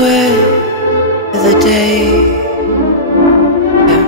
were the days. Yeah.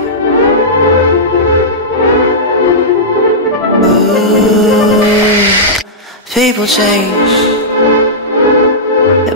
People change,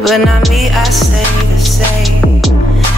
but not me. I stay the same,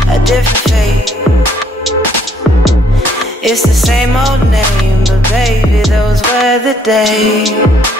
a different fate. It's the same old name, but baby, those were the days.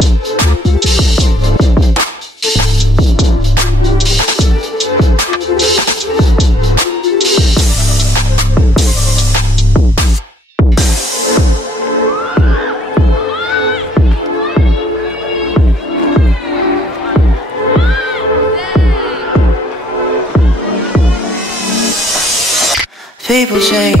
People change,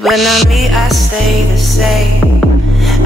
but not me. I stay the same.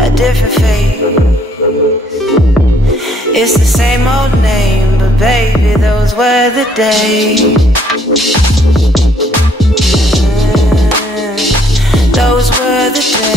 A different face. It's the same old name, but baby, those were the days. Mm, those were the days.